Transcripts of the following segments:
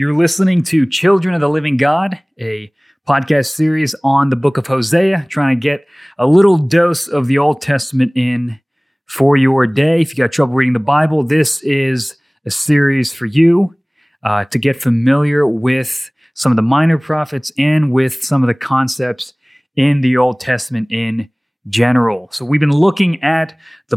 You're listening to Children of the Living God, a podcast series on the book of Hosea, trying to get a little dose of the Old Testament in for your day. If you got trouble reading the Bible, this is a series for you uh, to get familiar with some of the minor prophets and with some of the concepts in the Old Testament in general. So we've been looking at the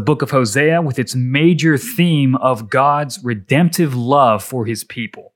book of Hosea with its major theme of God's redemptive love for his people.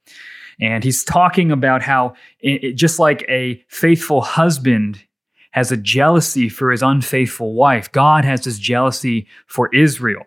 And he's talking about how, it, just like a faithful husband has a jealousy for his unfaithful wife, God has this jealousy for Israel.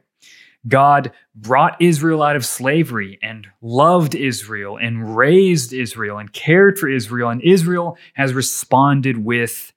God brought Israel out of slavery and loved Israel and raised Israel and cared for Israel, and Israel has responded with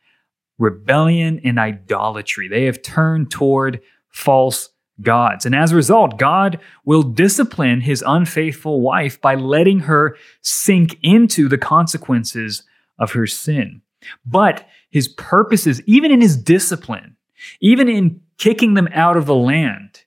rebellion and idolatry. They have turned toward false gods. And as a result, God will discipline his unfaithful wife by letting her sink into the consequences of her sin. But his purposes, even in his discipline, even in kicking them out of the land,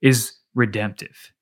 is redemptive.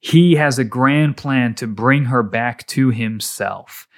He has a grand plan to bring her back to himself.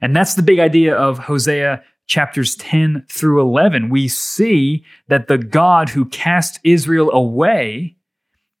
And that's the big idea of Hosea chapters 10 through 11, we see that the God who cast Israel away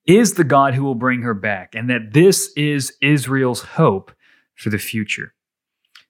is the God who will bring her back, and that this is Israel's hope for the future.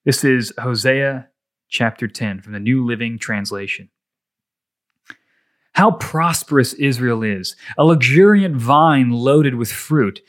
This is Hosea chapter 10 from the New Living Translation. How prosperous Israel is, a luxuriant vine loaded with fruit.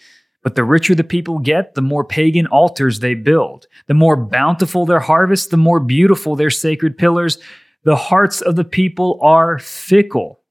But the richer the people get, the more pagan altars they build. The more bountiful their harvest, the more beautiful their sacred pillars. The hearts of the people are fickle.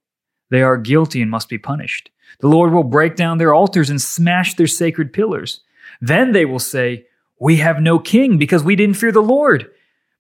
They are guilty and must be punished. The Lord will break down their altars and smash their sacred pillars. Then they will say, We have no king because we didn't fear the Lord.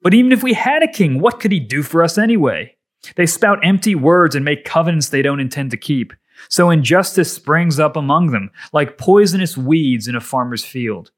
But even if we had a king, what could he do for us anyway? They spout empty words and make covenants they don't intend to keep. So injustice springs up among them, like poisonous weeds in a farmer's field.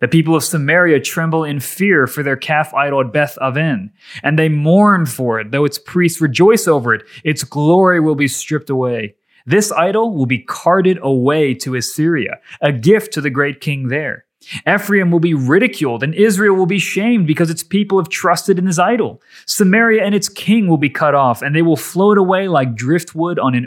The people of Samaria tremble in fear for their calf idol at Beth Aven, and they mourn for it, though its priests rejoice over it. Its glory will be stripped away. This idol will be carted away to Assyria, a gift to the great king there. Ephraim will be ridiculed, and Israel will be shamed because its people have trusted in this idol. Samaria and its king will be cut off, and they will float away like driftwood on an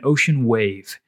ocean wave.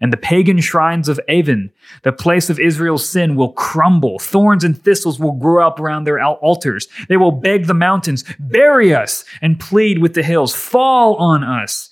And the pagan shrines of Aven, the place of Israel's sin, will crumble. Thorns and thistles will grow up around their altars. They will beg the mountains, bury us, and plead with the hills, fall on us.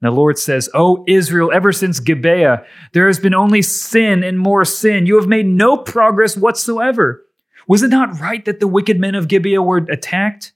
The Lord says, O Israel, ever since Gibeah, there has been only sin and more sin. You have made no progress whatsoever. Was it not right that the wicked men of Gibeah were attacked?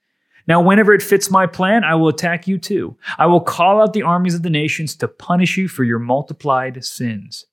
Now, whenever it fits my plan, I will attack you too. I will call out the armies of the nations to punish you for your multiplied sins.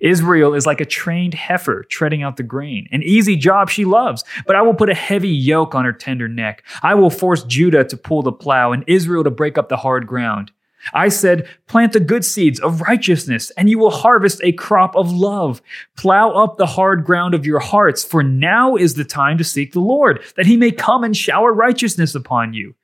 Israel is like a trained heifer treading out the grain, an easy job she loves, but I will put a heavy yoke on her tender neck. I will force Judah to pull the plow and Israel to break up the hard ground. I said, plant the good seeds of righteousness, and you will harvest a crop of love. Plow up the hard ground of your hearts, for now is the time to seek the Lord, that he may come and shower righteousness upon you.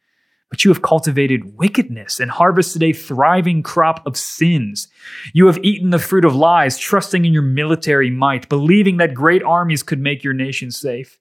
But you have cultivated wickedness and harvested a thriving crop of sins. You have eaten the fruit of lies, trusting in your military might, believing that great armies could make your nation safe.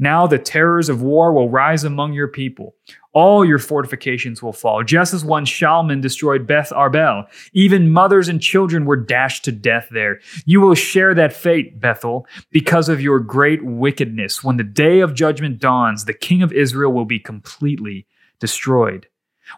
Now the terrors of war will rise among your people. All your fortifications will fall, just as one Shalman destroyed Beth Arbel. Even mothers and children were dashed to death there. You will share that fate, Bethel, because of your great wickedness. When the day of judgment dawns, the king of Israel will be completely destroyed.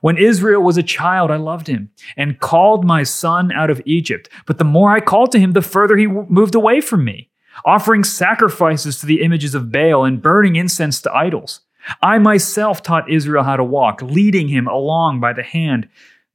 When Israel was a child, I loved him and called my son out of Egypt. But the more I called to him, the further he moved away from me, offering sacrifices to the images of Baal and burning incense to idols. I myself taught Israel how to walk, leading him along by the hand,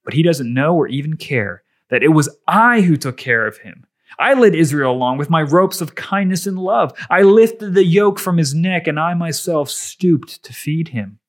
but he doesn't know or even care that it was I who took care of him. I led Israel along with my ropes of kindness and love. I lifted the yoke from his neck, and I myself stooped to feed him.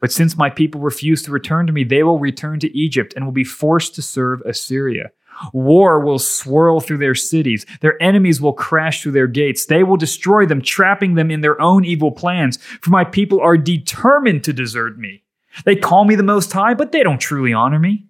But since my people refuse to return to me, they will return to Egypt and will be forced to serve Assyria. War will swirl through their cities. Their enemies will crash through their gates. They will destroy them, trapping them in their own evil plans. For my people are determined to desert me. They call me the Most High, but they don't truly honor me.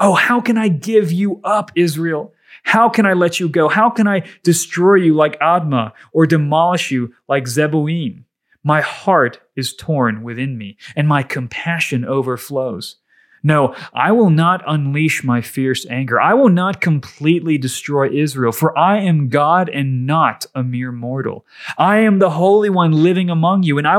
Oh, how can I give you up, Israel? How can I let you go? How can I destroy you like Admah or demolish you like Zeboim? My heart is torn within me, and my compassion overflows. No, I will not unleash my fierce anger. I will not completely destroy Israel, for I am God and not a mere mortal. I am the Holy One living among you, and I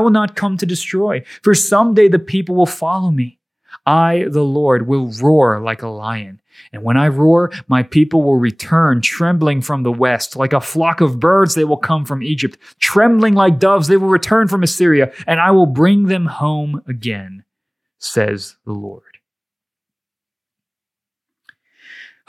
will not come to destroy, for someday the people will follow me. I, the Lord, will roar like a lion. And when I roar, my people will return trembling from the west. Like a flock of birds, they will come from Egypt. Trembling like doves, they will return from Assyria, and I will bring them home again, says the Lord.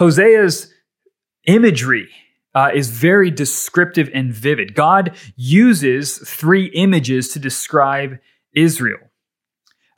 Hosea's imagery uh, is very descriptive and vivid. God uses three images to describe Israel.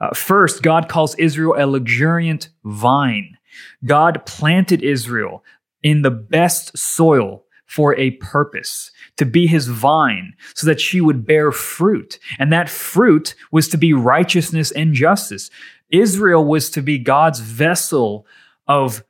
Uh, first, God calls Israel a luxuriant vine. God planted Israel in the best soil for a purpose, to be his vine, so that she would bear fruit. And that fruit was to be righteousness and justice. Israel was to be God's vessel of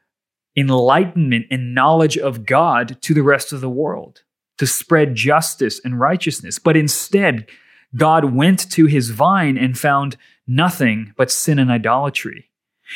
enlightenment and knowledge of God to the rest of the world, to spread justice and righteousness. But instead, God went to his vine and found nothing but sin and idolatry.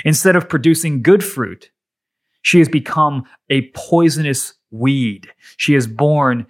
Instead of producing good fruit, she has become a poisonous weed. She has borne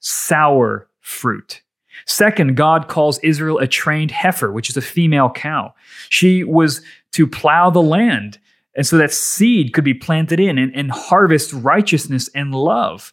sour fruit. Second, God calls Israel a trained heifer, which is a female cow. She was to plow the land and so that seed could be planted in and, and harvest righteousness and love.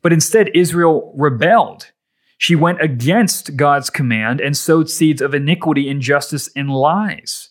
But instead, Israel rebelled. She went against God's command and sowed seeds of iniquity, injustice, and lies.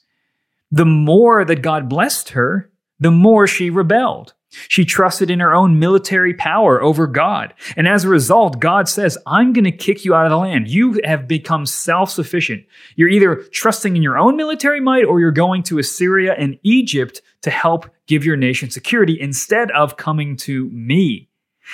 The more that God blessed her, the more she rebelled. She trusted in her own military power over God. And as a result, God says, I'm going to kick you out of the land. You have become self sufficient. You're either trusting in your own military might or you're going to Assyria and Egypt to help give your nation security instead of coming to me.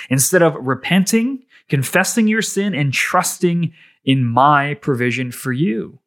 Instead of repenting, confessing your sin, and trusting in my provision for you.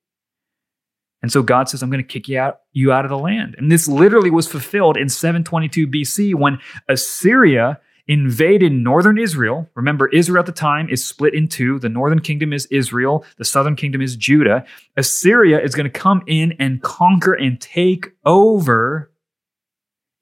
And so God says, I'm going to kick you out, you out of the land. And this literally was fulfilled in 722 BC when Assyria invaded northern Israel. Remember, Israel at the time is split in two. The northern kingdom is Israel, the southern kingdom is Judah. Assyria is going to come in and conquer and take over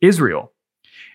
Israel.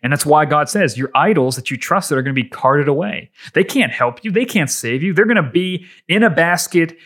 And that's why God says your idols that you trusted are going to be carted away. They can't help you, they can't save you. They're going to be in a basket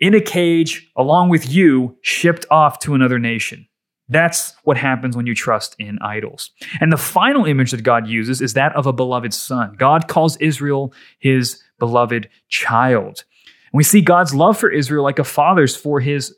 in a cage along with you, shipped off to another nation. That's what happens when you trust in idols. And the final image that God uses is that of a beloved son. God calls Israel his beloved child. And we see God's love for Israel like a father's for his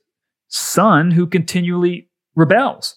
son who continually rebels.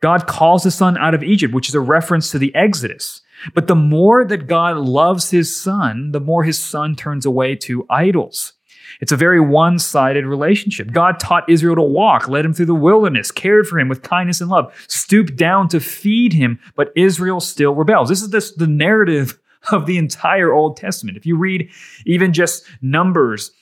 God calls the son out of Egypt, which is a reference to the Exodus. But the more that God loves his son, the more his son turns away to idols. It's a very one sided relationship. God taught Israel to walk, led him through the wilderness, cared for him with kindness and love, stooped down to feed him, but Israel still rebels. This is this, the narrative of the entire Old Testament. If you read even just Numbers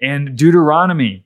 and Deuteronomy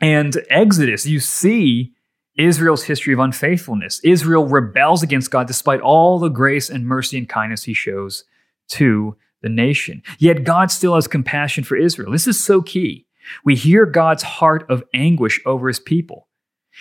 and Exodus, you see Israel's history of unfaithfulness. Israel rebels against God despite all the grace and mercy and kindness he shows to the nation. Yet God still has compassion for Israel. This is so key. We hear God's heart of anguish over his people.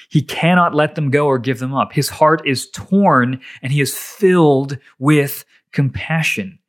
He cannot let them go or give them up. His heart is torn and he is filled with compassion.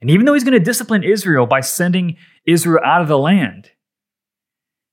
And even though he's going to discipline Israel by sending Israel out of the land,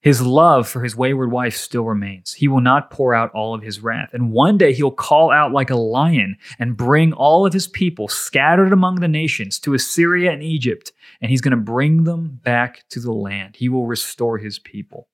his love for his wayward wife still remains. He will not pour out all of his wrath. And one day he'll call out like a lion and bring all of his people scattered among the nations to Assyria and Egypt, and he's going to bring them back to the land. He will restore his people.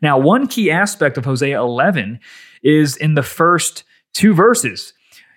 Now, one key aspect of Hosea 11 is in the first two verses.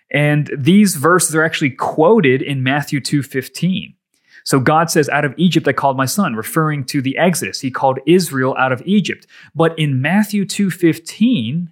And these verses are actually quoted in Matthew 2:15. So God says, Out of Egypt I called my son, referring to the Exodus. He called Israel out of Egypt. But in Matthew 2:15,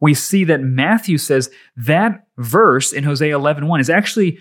we see that Matthew says that verse in Hosea 11:1 is actually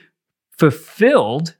fulfilled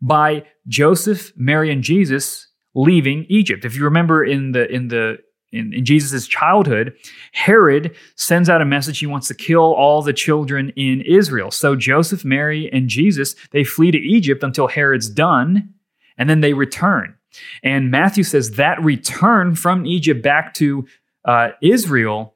by Joseph, Mary, and Jesus leaving Egypt. If you remember in the in the in, in Jesus' childhood, Herod sends out a message he wants to kill all the children in Israel. So Joseph, Mary, and Jesus, they flee to Egypt until Herod's done, and then they return. And Matthew says that return from Egypt back to uh, Israel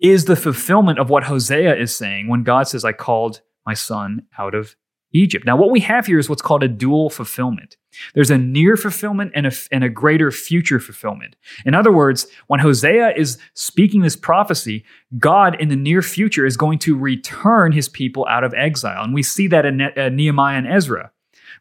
is the fulfillment of what Hosea is saying when God says, I called my son out of Egypt. Now, what we have here is what's called a dual fulfillment. There's a near fulfillment and a, and a greater future fulfillment. In other words, when Hosea is speaking this prophecy, God in the near future is going to return his people out of exile. And we see that in ne- uh, Nehemiah and Ezra,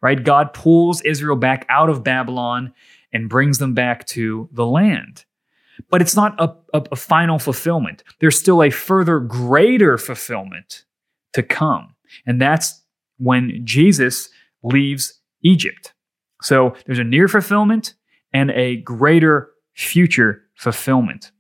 right? God pulls Israel back out of Babylon and brings them back to the land. But it's not a, a, a final fulfillment. There's still a further greater fulfillment to come. And that's when Jesus leaves Egypt. So there's a near fulfillment and a greater future fulfillment.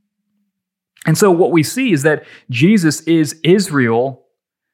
And so what we see is that Jesus is Israel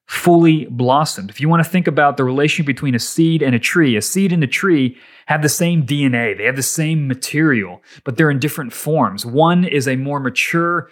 fully blossomed. If you want to think about the relation between a seed and a tree, a seed and a tree have the same DNA, they have the same material, but they're in different forms. One is a more mature,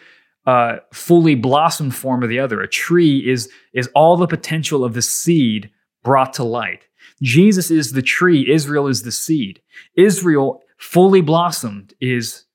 uh, fully blossomed form of the other. A tree is, is all the potential of the seed brought to light. Jesus is the tree, Israel is the seed. Israel, fully blossomed, is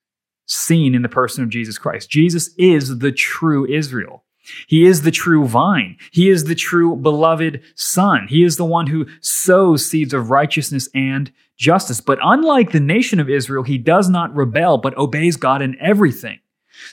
seen in the person of Jesus Christ. Jesus is the true Israel. He is the true vine. He is the true beloved son. He is the one who sows seeds of righteousness and justice. But unlike the nation of Israel, he does not rebel, but obeys God in everything.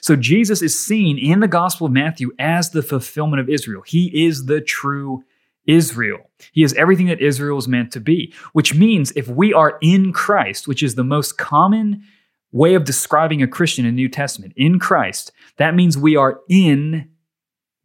So Jesus is seen in the Gospel of Matthew as the fulfillment of Israel. He is the true Israel. He is everything that Israel is meant to be, which means if we are in Christ, which is the most common way of describing a Christian in the New Testament, in Christ, that means we are in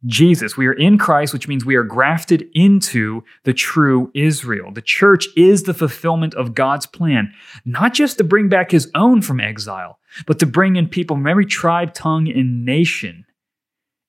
Jesus. We are in Christ, which means we are grafted into the true Israel. The church is the fulfillment of God's plan, not just to bring back his own from exile, but to bring in people from every tribe, tongue, and nation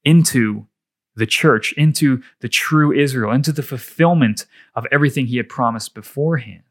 into the church, into the true Israel, into the fulfillment of everything he had promised beforehand.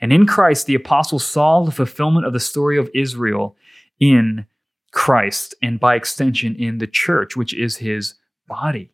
And in Christ, the apostles saw the fulfillment of the story of Israel in Christ, and by extension, in the church, which is his body.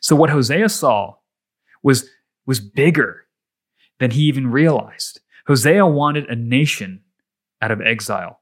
So what Hosea saw was, was bigger than he even realized. Hosea wanted a nation out of exile,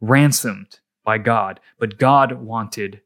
ransomed by God, but God wanted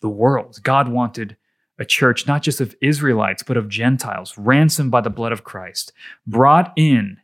the world. God wanted a church not just of Israelites, but of Gentiles, ransomed by the blood of Christ, brought in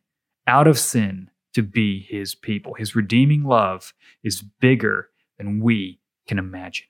out of sin to be his people. His redeeming love is bigger than we can imagine.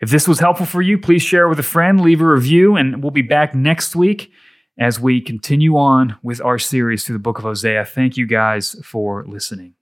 If this was helpful for you, please share with a friend, leave a review, and we'll be back next week as we continue on with our series through the book of Hosea. Thank you guys for listening.